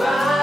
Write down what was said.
Bye.